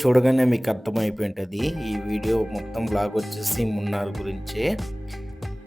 చూడగానే మీకు అర్థమైపోయి ఉంటుంది ఈ వీడియో మొత్తం బ్లాగ్ వచ్చేసి మున్నార్ గురించే.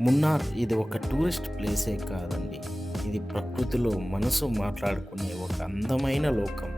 మున్నార్ ఇది ఒక టూరిస్ట్ ప్లేసే కాదండి. ఇది ప్రకృతిలో మనసు మాట్లాడుకునే ఒక అందమైన లోకం.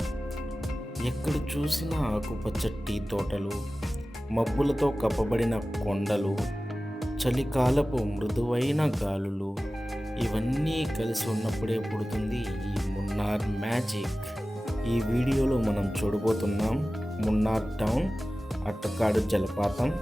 ఎక్కడ చూసినా ఆకుపచ్చ టీ తోటలు మబ్బులతో కప్పబడిన కొండలు చలికాలపు మృదువైన గాలులు ఇవన్నీ కలిసి ఉన్నప్పుడే పుడుతుంది ఈ మున్నార్ మ్యాజిక్. ఈ వీడియోలో మనం చూడబోతున్నాం మున్నార్ టౌన్ అట్టకాడు జలపాతం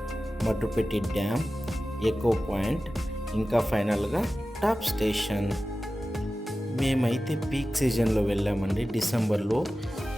మటుపెట్టి డ్యామ్ ఎకో పాయింట్ ఇంకా ఫైనల్గా టాప్ స్టేషన్. మేమైతే పీక్ సీజన్లో వెళ్ళామండి. డిసెంబర్లో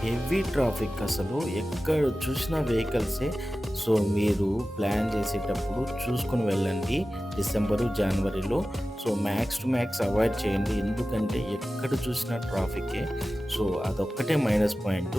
హెవీ ట్రాఫిక్ అసలు. ఎక్కడ చూసినా వెహికల్సే. సో మీరు ప్లాన్ చేసేటప్పుడు చూసుకొని వెళ్ళండి డిసెంబరు జనవరిలో. So max to max avoid చేయండి. ఎందుకంటే ఎక్కడ చూసినా ట్రాఫికే. సో అదొక్కటే మైనస్ పాయింట్.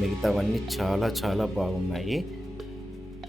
మిగతావన్నీ చాలా చాలా బాగున్నాయి.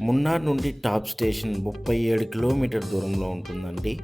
మున్నార్ నుండి టాప్ స్టేషన్ ముప్పై ఏడు కిలోమీటర్ దూరంలో ఉంటుందండి.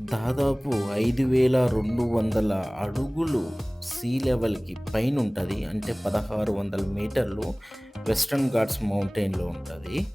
దాదాపు ఐదు వేల రెండు వందల అడుగులు సీ లెవెల్కి పైన ఉంటుంది అంటే పదహారు వందల మీటర్లు వెస్ట్రన్ ఘాట్స్ మౌంటైన్లో ఉంటుంది.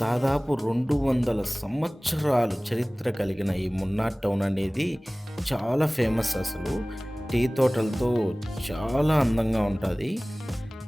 దాదాపు రెండు వందల సంవత్సరాలు చరిత్ర కలిగిన ఈ మున్నార్ టౌన్ అనేది చాలా ఫేమస్ అసలు. టీ తోటలతో చాలా అందంగా ఉంటుంది.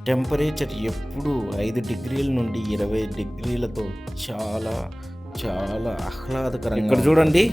టెంపరేచర్ ఎప్పుడు ఐదు డిగ్రీల నుండి ఇరవై డిగ్రీలతో చాలా చాలా ఆహ్లాదకరంగా ఇక్కడ చూడండి.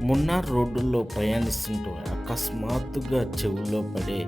మున్నార్ రోడ్డుల్లో ప్రయాణిస్తుంటూ అకస్మాత్తుగా చెవుల్లో పడే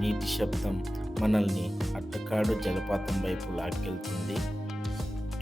నీటి శబ్దం మనల్ని అట్టకాడు జలపాతం వైపు లాక్కెళ్తుంది.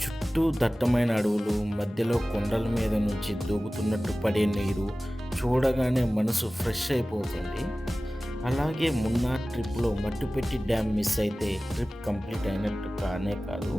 చుట్టూ దట్టమైన అడవులు మధ్యలో కొండల మీద నుంచి దూకుతున్నట్టు పడే నీరు చూడగానే మనసు ఫ్రెష్ అయిపోతుంది. అలాగే మున్నార్ ట్రిప్లో మట్టుపెట్టి డ్యామ్ మిస్ అయితే ట్రిప్ కంప్లీట్ అయినట్టు కానే కాదు.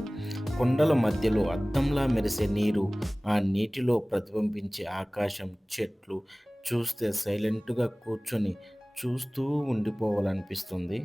కొండల మధ్యలో అద్దంలా మెరిసే నీరు ఆ నీటిలో ప్రతిబింబించే ఆకాశం చెట్లు చూస్తే సైలెంట్గా కూర్చొని చూస్తూ ఉండిపోవాలనిపిస్తుంది.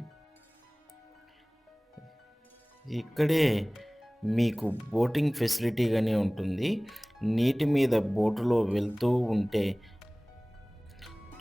ఇక్కడే మీకు బోటింగ్ ఫెసిలిటీగానే ఉంటుంది. నీటి మీద బోటులో వెళ్తూ ఉంటే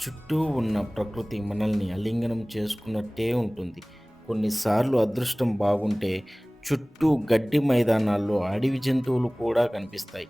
చుట్టూ ఉన్న ప్రకృతి మనల్ని అలింగనం చేసుకున్నట్టే ఉంటుంది. కొన్నిసార్లు అదృష్టం బాగుంటే చుట్టూ గడ్డి మైదానాల్లో అడవి జంతువులు కూడా కనిపిస్తాయి.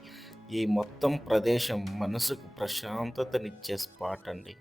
ఈ మొత్తం ప్రదేశం మనసుకు ప్రశాంతతనిచ్చే స్పాట్ అండి.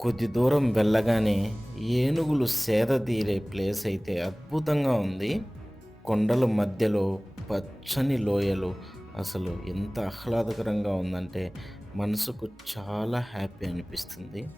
కొద్ది దూరం వెళ్ళగానే ఏనుగులు సేద తీరే ప్లేస్ అయితే అద్భుతంగా ఉంది. కొండల మధ్యలో పచ్చని లోయలు అసలు ఎంత ఆహ్లాదకరంగా ఉందంటే మనసుకు చాలా హ్యాపీ అనిపిస్తుంది.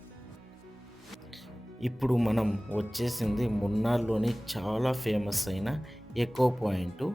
ఇప్పుడు మనం వచ్చేసింది మున్నార్లోని చాలా ఫేమస్ అయిన ఎకో పాయింట్.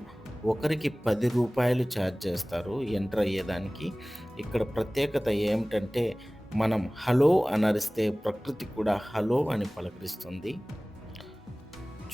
ఒకరికి పది రూపాయలు ఛార్జ్ చేస్తారు ఎంటర్ అయ్యేదానికి. ఇక్కడ ప్రత్యేకత ఏమిటంటే మనం హలో అనరిస్తే ప్రకృతి కూడా హలో అని పలకరిస్తుంది.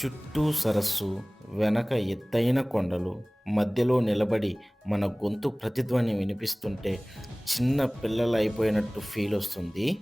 చుట్టూ సరస్సు వెనక ఎత్తైన కొండలు మధ్యలో నిలబడి మన గొంతు ప్రతిధ్వని వినిపిస్తుంటే చిన్న పిల్లలు అయిపోయినట్టు ఫీల్ వస్తుంది.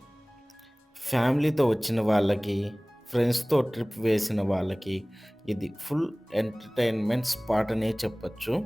ఫ్యామిలీతో వచ్చిన వాళ్ళకి ఫ్రెండ్స్తో ట్రిప్ వేసిన వాళ్ళకి ఇది ఫుల్ ఎంటర్టైన్మెంట్ స్పాట్ అనే చెప్పచ్చు.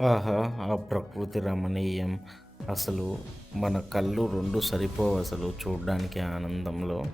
ఆహా ఆ ప్రకృతి రమణీయం అసలు మన కళ్ళు రెండు సరిపోవు అసలు చూడడానికి ఆనందంలో.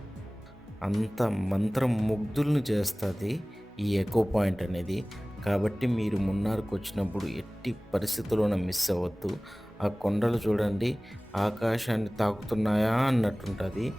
అంత మంత్రం ముగ్ధుల్ని చేస్తుంది ఈ ఎకో పాయింట్ అనేది. కాబట్టి మీరు మున్నార్కు వచ్చినప్పుడు ఎట్టి పరిస్థితుల్లోన మిస్ అవ్వద్దు. ఆ కొండలు చూడండి ఆకాశాన్ని తాకుతున్నాయా అన్నట్టుంటుంది.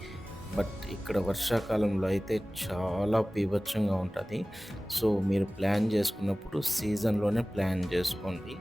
బట్ ఇక్కడ వర్షాకాలంలో అయితే చాలా పీభత్సంగా ఉంటుంది. సో మీరు ప్లాన్ చేసుకున్నప్పుడు సీజన్లోనే ప్లాన్ చేసుకోండి.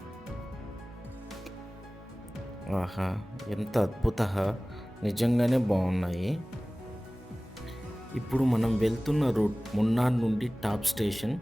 ఆహా ఎంత అద్భుత నిజంగానే బాగున్నాయి. ఇప్పుడు మనం వెళ్తున్న రూట్ మున్నార్ నుండి టాప్ స్టేషన్.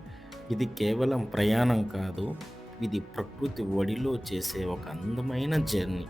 ఇది కేవలం ప్రయాణం కాదు ఇది ప్రకృతి ఒడిలో చేసే ఒక అందమైన జర్నీ.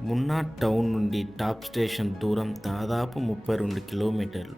మున్నా టౌన్ నుండి టాప్ స్టేషన్ దూరం దాదాపు ముప్పై రెండు కిలోమీటర్లు.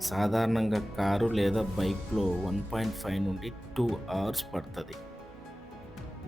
సాధారణంగా కారు లేదా బైక్లో వన్ పాయింట్ ఫైవ్ నుండి టూ అవర్స్ పడుతుంది.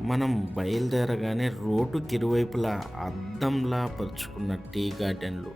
మనం బయలుదేరగానే రోడ్డుకి ఇరువైపులా అద్దంలా పరుచుకున్న టీ గార్డెన్లు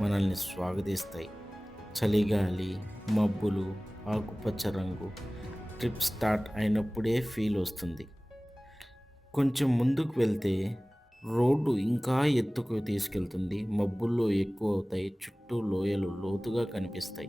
మనల్ని స్వాగతిస్తాయి. చలిగాలి మబ్బులు ఆకుపచ్చ రంగు ట్రిప్ స్టార్ట్ అయినప్పుడే ఫీల్ వస్తుంది. కొంచెం ముందుకు వెళ్తే రోడ్డు ఇంకా ఎత్తుకు తీసుకెళ్తుంది. మబ్బుల్లో ఎక్కువ అవుతాయి. చుట్టూ లోయలు లోతుగా కనిపిస్తాయి.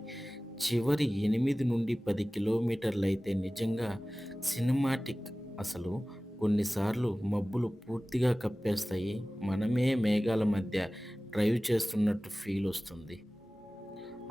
చివరి ఎనిమిది నుండి పది కిలోమీటర్లు అయితే నిజంగా సినిమాటిక్ అసలు. కొన్నిసార్లు మబ్బులు పూర్తిగా కప్పేస్తాయి. మనమే మేఘాల మధ్య డ్రైవ్ చేస్తున్నట్టు ఫీల్ వస్తుంది.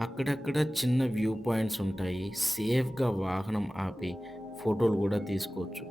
అక్కడక్కడ చిన్న వ్యూ పాయింట్స్ ఉంటాయి. సేఫ్‌గా వాహనం ఆపి ఫోటోలు కూడా తీసుకోవచ్చు.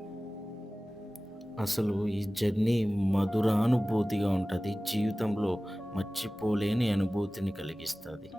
అసలు ఈ జర్నీ మధురానుభూతిగా ఉంటుంది జీవితంలో మర్చిపోలేని అనుభూతిని కలిగిస్తుంది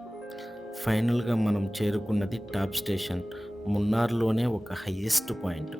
ఫైనల్‌గా మనం చేరుకున్నది టాప్ స్టేషన్. మున్నార్‌లోనే ఒక హైయెస్ట్ పాయింట్.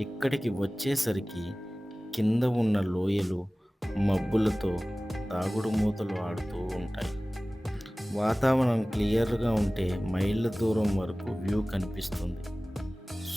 ఇక్కడికి వచ్చేసరికి కింద ఉన్న లోయలు మబ్బులతో తాగుడు మూతలు ఆడుతూ ఉంటాయి. వాతావరణం క్లియర్‌గా ఉంటే మైళ్ళ దూరం వరకు వ్యూ కనిపిస్తుంది.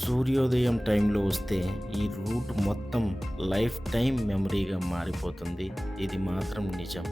సూర్యోదయం టైంలో వస్తే ఈ రూట్ మొత్తం లైఫ్ టైం మెమరీగా మారిపోతుంది. ఇది మాత్రం నిజం.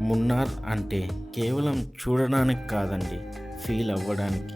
మున్నార్ అంటే కేవలం చూడడానికి కాదండి. ఫీల్ అవ్వడానికి.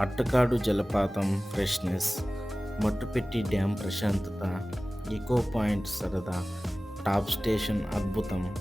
అట్టకాడు జలపాతం ఫ్రెష్‌నెస్, మట్టుపెట్టి డ్యామ్ ప్రశాంతత, ఈకో పాయింట్ సరదా, టాప్ స్టేషన్ అద్భుతం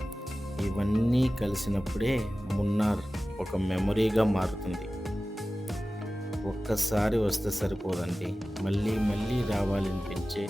ఇవన్నీ కలిసినప్పుడే మున్నార్ ఒక మెమరీగా మారుతుంది. ఒక్కసారి వస్తే సరిపోదండి. మళ్ళీ మళ్ళీ రావాలనిపించే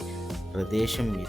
ప్రదేశం ఇది.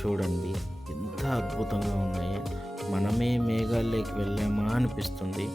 చూడండి ఎంత అద్భుతంగా ఉన్నాయో. మనమే మేఘాలయకి వెళ్ళామా అనిపిస్తుంది.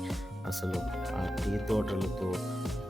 అసలు ఆ టీ తోటలతో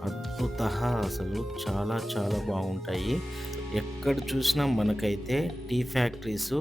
అద్భుత అసలు చాలా చాలా బాగుంటాయి. ఎక్కడ చూసినా మనకైతే టీ ఫ్యాక్టరీస్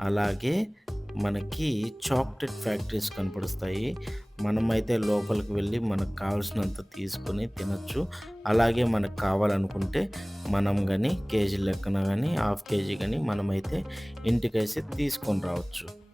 అలాగే మనకి చాక్లెట్ ఫ్యాక్టరీస్ కనపడుస్తాయి. మనమైతే లోపలికి వెళ్ళి మనకు కావాల్సినంత తీసుకొని తినొచ్చు. అలాగే మనకు కావాలనుకుంటే మనం కానీ కేజీ లెక్కన కానీ హాఫ్ కేజీ కానీ మనమైతే ఇంటికైతే తీసుకొని రావచ్చు.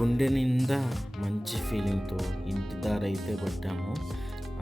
గుండె నిండా మంచి ఫీలింగ్‌తో ఇంటి దారైతే పట్టాము.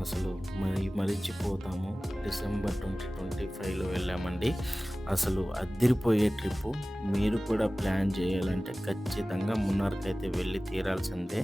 అసలు మరి మరిచిపోతాము. డిసెంబర్ 2025లో వెళ్ళామండి. అసలు అద్దరిపోయే ట్రిప్పు. మీరు కూడా ప్లాన్ చేయాలంటే ఖచ్చితంగా మున్నార్‌కైతే వెళ్ళి తీరాల్సిందే.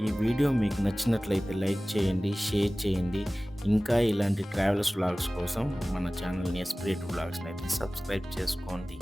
ఈ వీడియో మీకు నచ్చినట్లయితే లైక్ చేయండి, షేర్ చేయండి. ఇంకా ఇలాంటి ట్రావెల్స్ వ్లాగ్స్ కోసం మన ఛానల్‌ని ఎస్పిరేట్ వ్లాగ్స్‌ని అయితే సబ్స్క్రైబ్ చేసుకోండి.